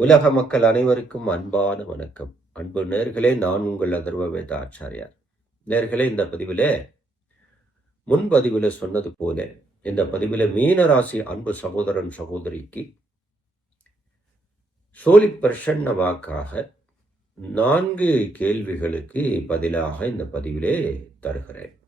உலக மக்கள் அனைவருக்கும் அன்பான வணக்கம். அன்பு நேர்களே நான் உங்கள் அதர்வவேத ஆச்சாரியார். நேர்களே இந்த பதிவில் முன்பதிவில் சொன்னது போல இந்த பதிவில் மீனராசி அன்பு சகோதரன் சகோதரிக்கு சோழி பிரசன்ன வாக்காக நான்கு கேள்விகளுக்கு பதிலாக இந்த பதிவிலே தருகிறேன்.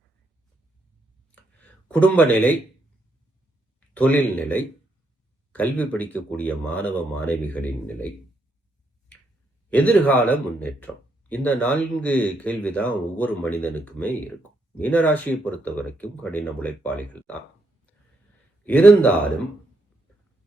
குடும்ப நிலை தொழில் நிலை கல்வி படிக்கக்கூடிய மாணவ மாணவிகளின் நிலை. எதிர்கால முன்னேற்றம். இந்த நான்கு கேள்விதான் ஒவ்வொரு மனிதனுக்குமே இருக்கும். மீனராசியை பொறுத்த வரைக்கும் கடின உழைப்பாளிகள் தான். இருந்தாலும்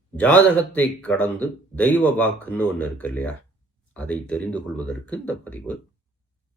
ஜாதகத்தை கடந்து தெய்வ வாக்குன்னு ஒன்று இருக்கு இல்லையா? அதை தெரிந்து கொள்வதற்கு இந்த பதிவு.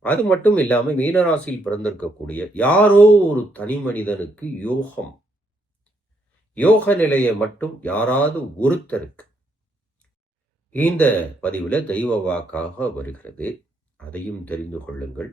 அது மட்டும் இல்லாமல் மீனராசியில் பிறந்திருக்கக்கூடிய யாரோ ஒரு தனி மனிதனுக்கு யோகம் யோக நிலையை மட்டும் யாராவது ஒருத்தருக்கு. இந்த பதிவில் தெய்வ வாக்காக வருகிறது. அதையும் தெரிந்து கொள்ளுங்கள்.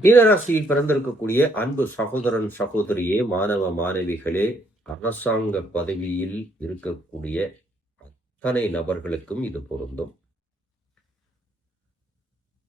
மீனராசியில் பிறந்திருக்கக்கூடிய அன்பு சகோதரன் சகோதரியே மாணவ மாணவிகளே அரசாங்க பதவியில் இருக்கக்கூடிய அத்தனை நபர்களுக்கும் இது பொருந்தும்.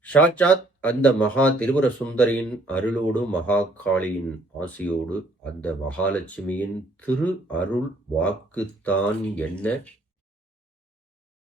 சாட்சாத் அந்த மகா திருவர சுந்தரியின் அருளோடு மகா காளியின் ஆசியோடு அந்த மகாலட்சுமியின் திரு அருள் வாக்குத்தான் என்ன?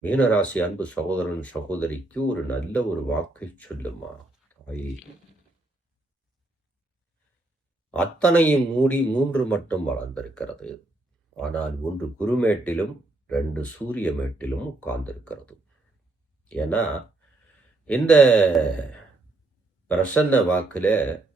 மீனராசி அன்பு சகோதரன் சகோதரிக்கு ஒரு நல்ல ஒரு வாக்கை சொல்லுமா அத்தனையும் மூடி மூன்று மட்டும் வளர்ந்திருக்கிறது. ஆனால் ஒன்று குருமேட்டிலும் ரெண்டு சூரிய மேட்டிலும் உட்கார்ந்திருக்கிறது. ஏன்னா இந்த பிரசன்ன வாக்கில்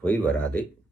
போய் வராது.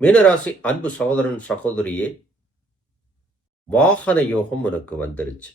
மீனராசி அன்பு சகோதரன் சகோதரியே வாகன யோகம் உனக்கு வந்துருச்சு.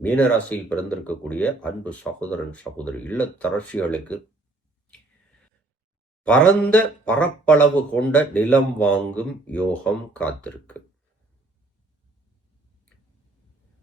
மீனராசியில் பிறந்திருக்கக்கூடிய அன்பு சகோதரன் சகோதரி இல்லத்தரசிகளுக்கு பரந்த பரப்பளவு கொண்ட நிலம் வாங்கும் யோகம் காத்திருக்கு.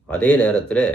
அதே நேரத்தில்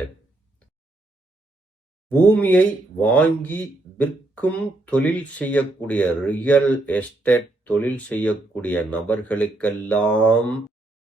பூமியை வாங்கி விற்கும் தொழில் செய்யக்கூடிய ரியல் எஸ்டேட் தொழில் செய்யக்கூடிய நபர்களுக்கெல்லாம்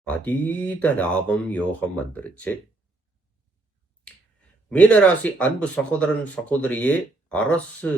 அதீத லாபம் யோகம் வந்துருச்சு. மீனராசி அன்பு சகோதரன் சகோதரியே அரசு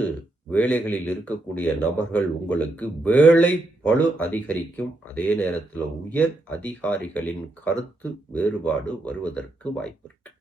வேலைகளில் இருக்கக்கூடிய நபர்கள் உங்களுக்கு வேலை பழு அதிகரிக்கும். அதே நேரத்தில் உயர் அதிகாரிகளின் கருத்து வேறுபாடு வருவதற்கு வாய்ப்பு இருக்கு.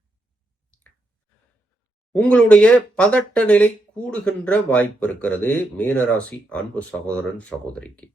உங்களுடைய பதட்ட நிலை கூடுகின்ற வாய்ப்பு இருக்கிறது. மீனராசி அன்பு சகோதரன் சகோதரிக்கு.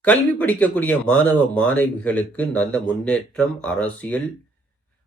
கல்வி படிக்கக்கூடிய மாணவ மாணவிகளுக்கு நல்ல முன்னேற்றம் அரசியல்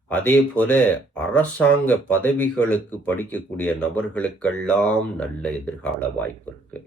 அதே போல அரசாங்க பதவிகளுக்கு படிக்கக்கூடிய நபர்களுக்கெல்லாம் நல்ல எதிர்கால வாய்ப்பு இருக்கு.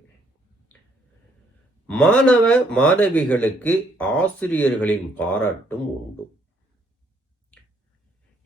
மாணவ மாணவிகளுக்கு ஆசிரியர்களின் பாராட்டும் உண்டு.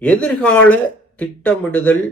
எதிர்கால திட்டமிடுதல்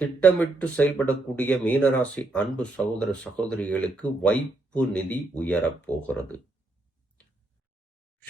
திட்டமிட்டு செயல்படக்கூடிய மீனராசி அன்பு சகோதர சகோதரிகளுக்கு வைப்பு நிதி உயரப்போகிறது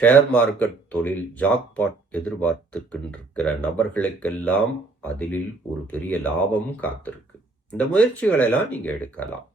ஷேர் மார்க்கெட் தொழில் ஜாக்பாட் எதிர்பார்த்துக்கின்றிருக்கிற நபர்களுக்கெல்லாம் அதிலில் ஒரு பெரிய லாபம் காத்திருக்கு. இந்த முயற்சிகளெல்லாம் நீங்கள் எடுக்கலாம்.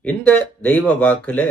இந்த தெய்வ வாக்கில்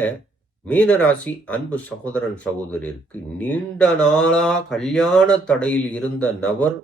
மீனராசி அன்பு சகோதரன் சகோதரிற்கு நீண்ட நாளா கல்யாண தடையில் இருந்த நபர்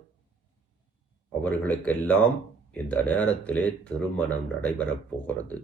அவர்களுக்கெல்லாம் இந்த நேரத்திலே திருமணம் நடைபெறப் போகிறது.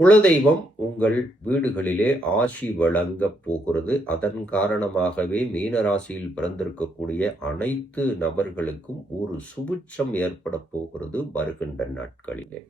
குலதெய்வம் உங்கள் வீடுகளிலே ஆசி வழங்கப் போகிறது. அதன் காரணமாகவே மீனராசியில் பிறந்திருக்கக்கூடிய அனைத்து நபர்களுக்கும் ஒரு சுபிட்சம் ஏற்பட போகிறது வருகின்ற நாட்களிலே.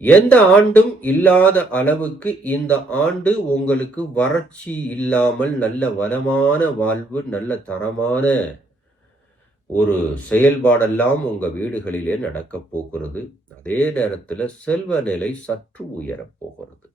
எந்த ஆண்டும் இல்லாத அளவுக்கு இந்த ஆண்டு உங்களுக்கு வறட்சி இல்லாமல் நல்ல வளமான வாழ்வு நல்ல தரமான ஒரு செயல்பாடெல்லாம் உங்கள் வீடுகளிலே நடக்கப் போகிறது. அதே நேரத்தில் செல்வ நிலை சற்று உயரப்போகிறது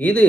இது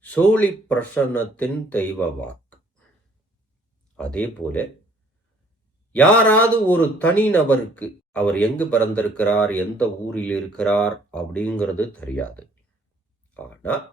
சோழி பிரசன்னத்தின் தெய்வ வாக்கு. அதே போல யாராவது ஒரு தனி நபருக்கு அவர் எங்கு பிறந்திருக்கிறார் எந்த ஊரில் இருக்கிறார் அப்படிங்கிறது தெரியாது. ஆனால்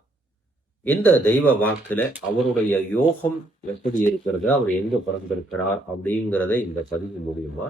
இந்த தெய்வ வாக்குல அவருடைய யோகம் எப்படி இருக்கிறது? அவர் எங்க பிறந்திருக்கிறார் அப்படிங்கிறத இந்த பதிவு மூலியமா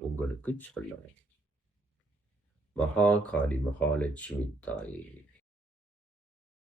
உங்களுக்கு சொல்லணும் மகாகாளி மகாலட்சுமி தாயே.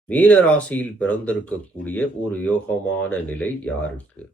மீன ராசியில் பிறந்திருக்கக்கூடிய ஒரு யோகமான நிலை யாருக்கு?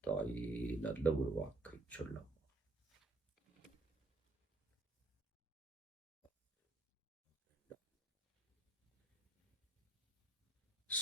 தாயே நல்ல ஒரு வாக்கை சொல்லும்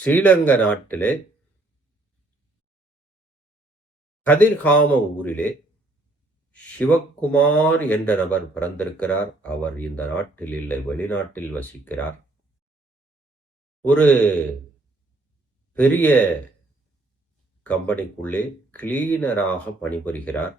ஸ்ரீலங்க நாட்டிலே கதிர்காம ஊரிலே சிவக்குமார் என்ற நபர் பிறந்திருக்கிறார். அவர் இந்த நாட்டில் இல்லை வெளிநாட்டில் வசிக்கிறார். ஒரு பெரிய கம்பெனிக்குள்ளே கிளீனராக பணிபுரிகிறார்.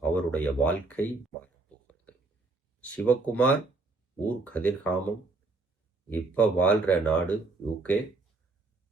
அவருடைய வாழ்க்கை மாறப்போகிறது சிவகுமார் ஊர் கதிர்காமம் இப்போ வாழ்கிற நாடு யூகே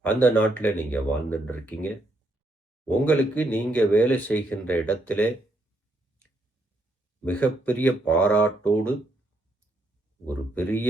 அந்த நாட்டில் நீங்கள் வாழ்ந்துட்டு இருக்கீங்க உங்களுக்கு நீங்கள் வேலை செய்கின்ற இடத்திலே மிகப்பெரிய பாராட்டோடு ஒரு பெரிய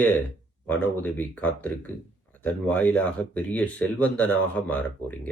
பண உதவி காத்திருக்கு. அதன் வாயிலாக பெரிய செல்வந்தனாக மாறப் போகிறீங்க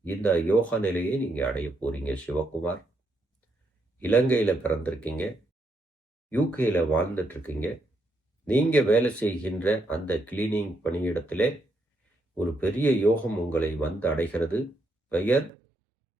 இந்த யோக நிலையை நீங்கள் அடைய போறீங்க சிவகுமார். இலங்கையில் பிறந்திருக்கீங்க. யூகேயில் வாழ்ந்துட்டுருக்கீங்க. நீங்கள் வேலை செய்கின்ற அந்த கிளீனிங் பணியிடத்திலே ஒரு பெரிய யோகம் உங்களை வந்து அடைகிறது. பெயர்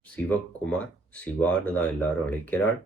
சிவக்குமார் சிவான்னு தான் எல்லாரும் அழைக்கிறாள்.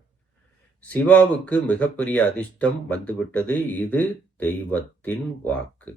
சிவாவுக்கு மிகப்பெரிய அதிர்ஷ்டம் வந்துவிட்டது. இது தெய்வத்தின் வாக்கு.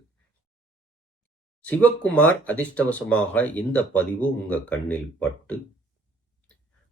சிவக்குமார் அதிர்ஷ்டவசமாக இந்த பதிவு உங்க கண்ணில் பட்டு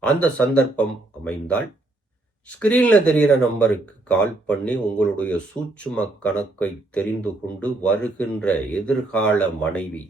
அந்த சந்தர்ப்பம் அமைந்தால் ஸ்கிரீனில் தெரிகிற நம்பருக்கு கால் பண்ணி உங்களுடைய சூட்சும கணக்கை தெரிந்து கொண்டு வருகின்ற எதிர்கால மனைவி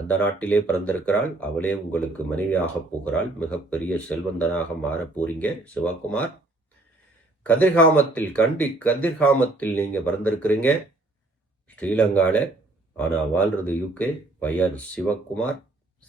அந்த நாட்டிலே பிறந்திருக்கிறாள். அவளே உங்களுக்கு மனைவியாக போகிறாள். மிகப்பெரிய செல்வந்தனாக மாறப் போறீங்க சிவகுமார். கதிர்காமத்தில் கண்டி கதிர்காமத்தில் நீங்கள் பிறந்திருக்கிறீங்க ஸ்ரீலங்காவில் ஆனால் வாழ்றது யூகே பையன் சிவகுமார்.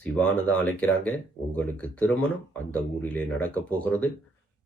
சிவானு தான் அழைக்கிறாங்க. உங்களுக்கு திருமணம் அந்த ஊரிலே நடக்கப் போகிறது.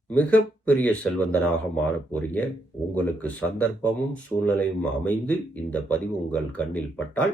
மிகப்பெரிய செல்வந்தனாக மாற போறீங்க. உங்களுக்கு சந்தர்ப்பமும் சூழ்நிலையும் அமைந்து இந்த பதிவு உங்கள் கண்ணில் பட்டால்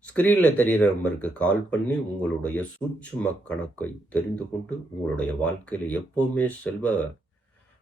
ஸ்க்ரீனில் தெரிகிற நம்பருக்கு கால் பண்ணி உங்களுடைய சூட்சும கணக்கை தெரிந்து கொண்டு உங்களுடைய வாழ்க்கையில் எப்போவுமே செல்வ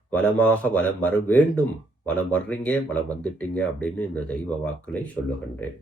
வளமாக வளம் வர வேண்டும். வளம் வர்றீங்க வளம் வந்துட்டீங்க அப்படின்னு இந்த தெய்வ வாக்களை சொல்லுகின்றேன்.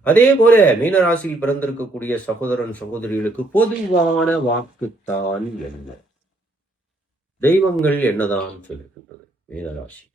அதே போல மீனராசியில் பிறந்திருக்கக்கூடிய சகோதரன் சகோதரிகளுக்கு பொதுவான வாக்குத்தான் என்ன? தெய்வங்கள் என்னதான் சொல்லுகின்றது? மீனராசி.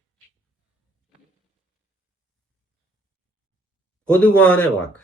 பொதுவான வாக்கு.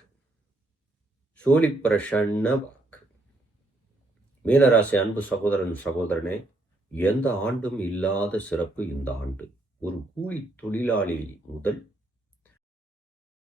சோழி பிரசன்ன வாக்கு. மீனராசி அன்பு சகோதரன் சகோதரனே எந்த ஆண்டும் இல்லாத சிறப்பு இந்த ஆண்டு. ஒரு கூலி தொழிலாளி முதல்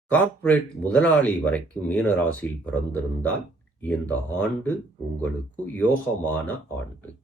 கார்ப்பரேட் முதலாளி வரைக்கும் மீனராசியில் பிறந்திருந்தால் இந்த ஆண்டு உங்களுக்கு யோகமான ஆண்டு.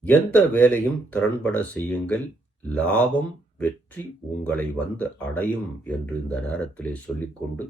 எந்த வேலையும் திறன்பட செய்யுங்கள். லாபம் வெற்றி உங்களை வந்து அடையும் என்று இந்த நேரத்திலே சொல்லிக்கொண்டு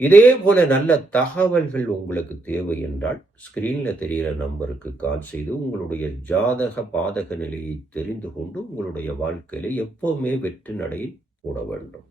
இதே போல நல்ல தகவல்கள் உங்களுக்கு தேவை என்றால் ஸ்கிரீனில் தெரிகிற நம்பருக்கு கால் செய்து உங்களுடைய ஜாதக பாதக நிலையை தெரிந்து கொண்டு உங்களுடைய வாழ்க்கையில எப்போவுமே வெற்றி நடையில் போட வேண்டும்.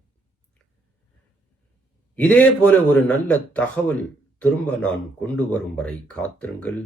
இதே போல ஒரு நல்ல தகவல் திரும்ப நான் கொண்டு வரும் வரை காத்திருங்கள்.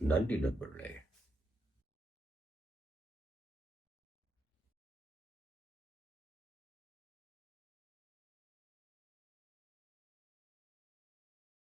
நன்றி நண்பர்களே.